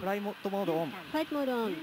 フライモットモードオン。フライトモードオン。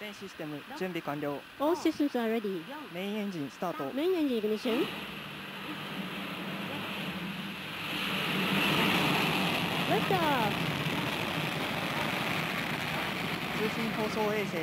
全システム準備完了。All systems ready メインエンジンスタート。メインエンジンイグニション。通信放送衛星、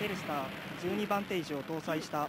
ヘルスター12番テージを搭載した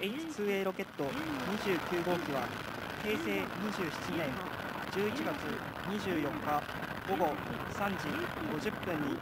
H2A ロケット29号機は平成27年11月24日午後3時50分に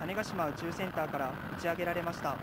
種子島宇宙センターから打ち上げられました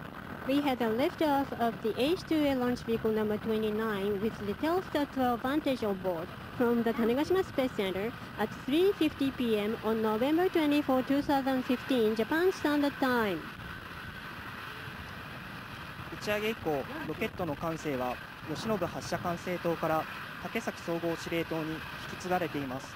We had a liftoff of the H2A launch vehicle number 29 with the Telstar 12 Vantage on board from the Tanegashima Space Center at 3.50 p.m. on November 24, 2015, Japan Standard Time. 打ち上げ以降ロケットの管制は吉信発射管制塔から竹崎総合司令塔に引き継がれています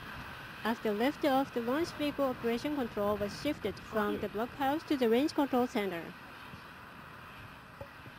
After liftoff, the launch vehicle operation control was shifted from the blockhouse to the range control center.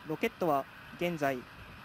ロケットは現在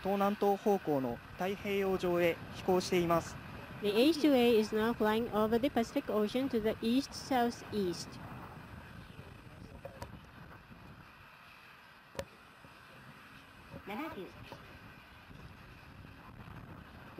東南東方向の太平洋上へ飛行しています The H2A is now flying over the Pacific Ocean to the east-southeast.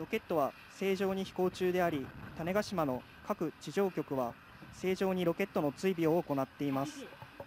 ロケットは正常に飛行中であり種子島の各地上局は正常にロケットの追尾を行っています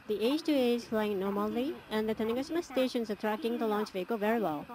The H2A is flying normally, and the Tanegashima stations are tracking the launch vehicle very well.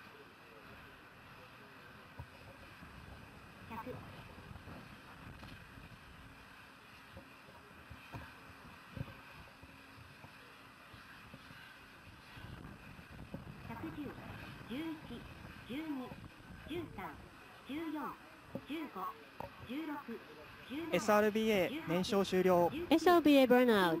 SRBA 燃焼終了 SLBA burnout.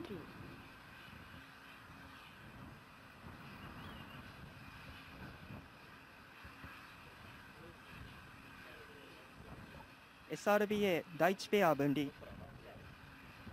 SRBA 第1ペア分離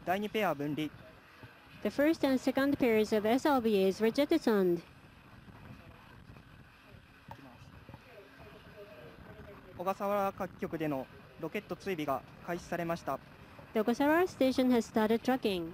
第2ペア分離 The first and second pairs of SLBAs were jettisoned. 笠原各局でのロケット追尾が開始されました The Okasawara station has started tracking.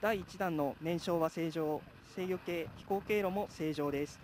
第1弾の燃焼は正常制御系飛行経路も正常です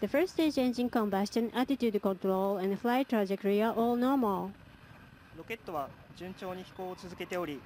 The first stage engine combustion, attitude control, and flight trajectory are all normal. ロケットは順調に飛行を続けており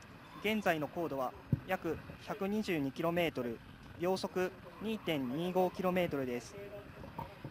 現在の高度は約 122km 秒速 2.25km です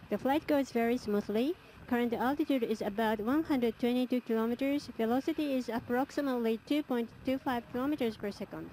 The flight goes very smoothly. Current altitude is about 122 kilometers. Velocity is approximately 2.25 kilometers per second.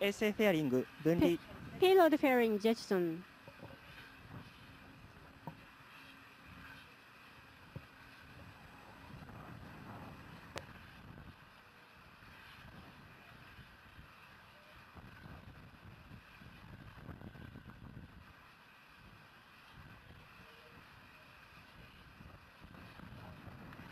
衛星フェアリング分離 Payload fairing jettison.「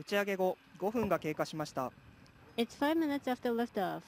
打ち上げ後5分が経過しました It's five minutes after liftoff.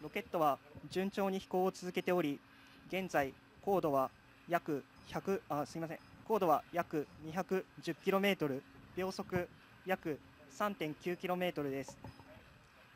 ロケットは順調に飛行を続けており現在高度は約100あすいません高度は約 210km 秒速約 3.9km です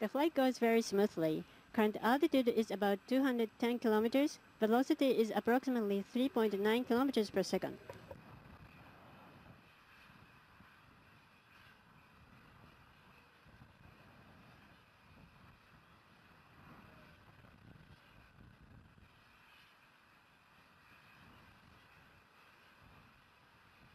The flight goes very smoothly. Current altitude is about 210 kilometers. Velocity is approximately 3.9 kilometers per second.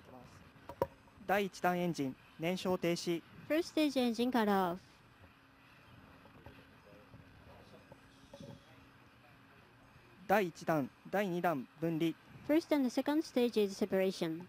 いきます第1段エンジン燃焼停止 First stage engine cut off. 第1弾第2弾分離 First and second stage is separation.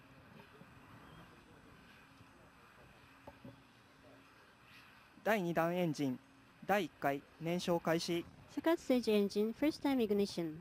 第2弾エンジン第1回燃焼開始 Second stage engine, first time ignition.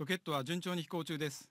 ロケットは順調に飛行中です。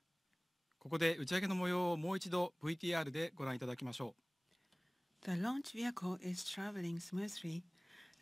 ここで打ち上げの模様をもう一度 VTR でご覧いただきましょ The launch vehicle is traveling smoothly.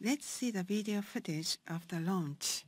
Let's see the video footage of the launch.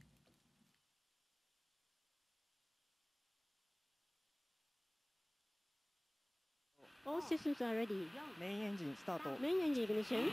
All systems are ready. メインエンジンスタート Main engine ignition.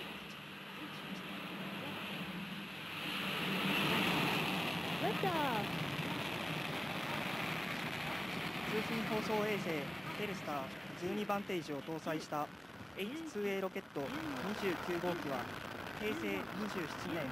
Liftoff. 通信放送衛星テレスター12番テージを搭載した H2A ロケット29号機は平成27年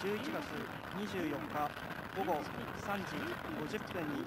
11月24日午後3時50分に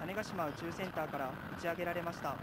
種子島宇宙センターから打ち上げられました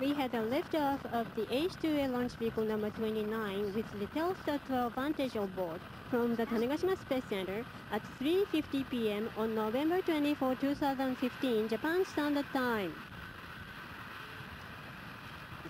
We had a liftoff of the H2A launch vehicle number 29 with the Telstar 12 Vantage on board from the Tanegashima Space Center at 3.50 p.m. on November 24, 2015, Japan Standard Time.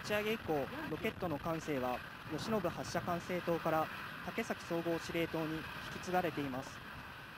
打ち上げ以降ロケットの管制は吉信発射管制塔から竹崎総合司令塔に引き継がれています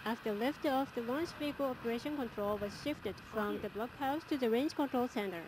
After liftoff, the launch vehicle operation control was shifted from the blockhouse to the range control center. う。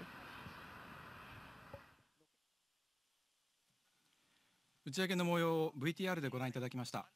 打ち上げの模様を VTR でご覧いただきました。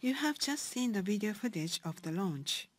You have just seen the video footage of the launch.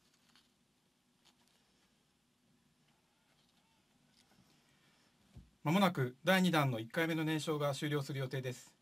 まもなく第2弾の1回目の燃焼が終了する予定です。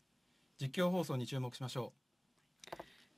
実況放送に注目しましょ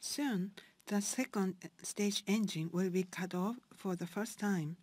う Soon, the second stage engine will be cut off for the first time.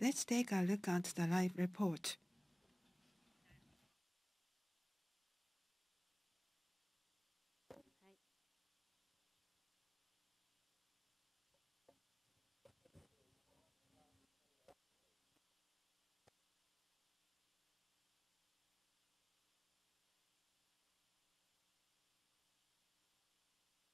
Let's take a look at the live report.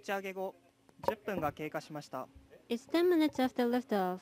打ち上げ後10分が経過しました。It's 10 minutes after liftoff.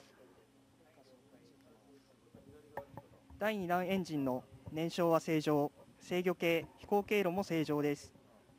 第2段エンジンの燃焼は正常、制御系、飛行経路も正常です。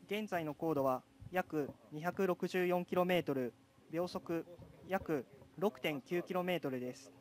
現在の高度は約 264km、秒速約 6.9km です。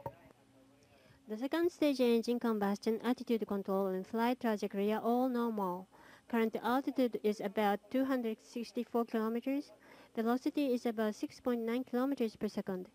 The second stage engine combustion, attitude control, and flight trajectory are all normal. Current altitude is about 264 kilometers. Velocity is about 6.9 kilometers per second.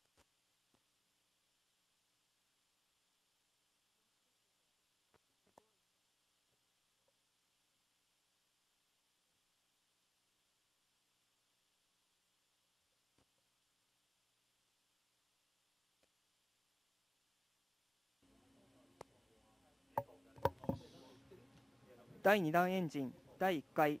第2段エンジン第1回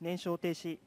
燃焼停止、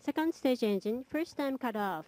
Second stage engine, first time cut off.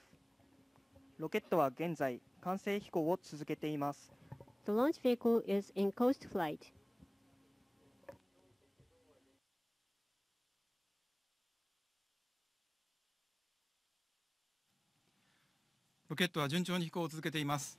ロケットは現在完成飛行を続けています。The launch vehicle is in coast flight. ロケットは順調に飛行を続けています。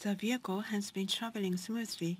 The vehicle has been traveling smoothly.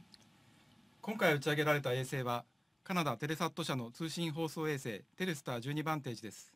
今回打ち上げられた衛星はカナダテレサット社の通信放送衛星テレスター12番テージです。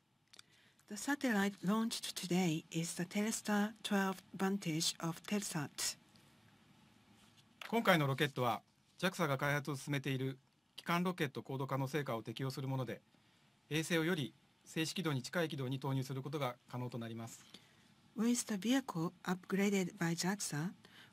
The satellite launched today is the Telstar 12 Vantage of Telsat. 今回のロケットは JAXA が開発を進めている基幹ロケット高度化の成果を適用するもので衛星をより静止軌道に近い軌道に投入することが可能となります。With the vehicle upgraded by JAXA,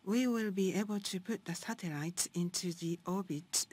we will be able to put the satellites into the orbit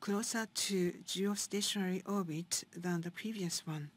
closer to geostationary orbit than the previous one.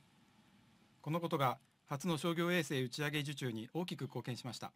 このことが初の商業衛星打ち上げ受注に大きく貢献しました。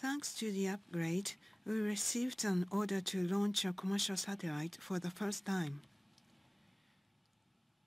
Thanks to the upgrade, we received an order to launch a commercial satellite for the first time.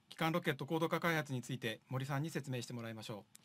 基幹ロケット高度化開発について森さんに説明してもらいましょう。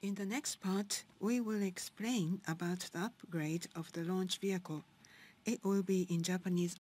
In the next part, we will explain about the upgrade of the launch vehicle. It will be in Japanese